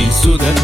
ഈസുതൻ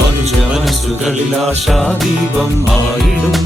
മനുഷ്യ മനസ്സുകളിൽ ആശാദീപം ആയിടും.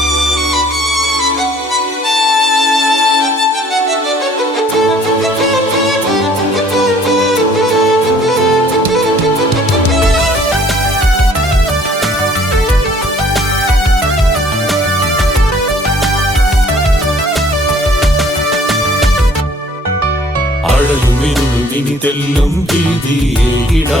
ഇനി തെല്ലും ഭീതിയെ ഇടാ.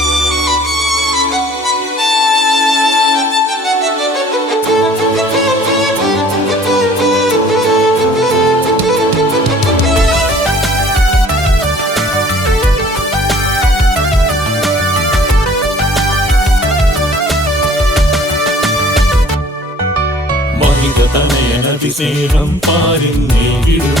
തനയനതിസേഹം പാരിൽ നേരിടും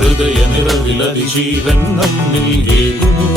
ഹൃദയ നിറവിലതിശീലൻ നമ്മിൽ കേൾക്കുന്നു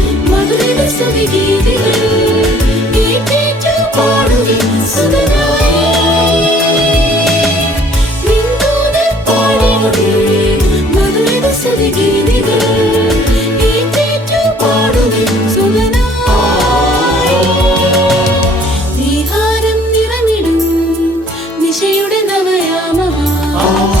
哦。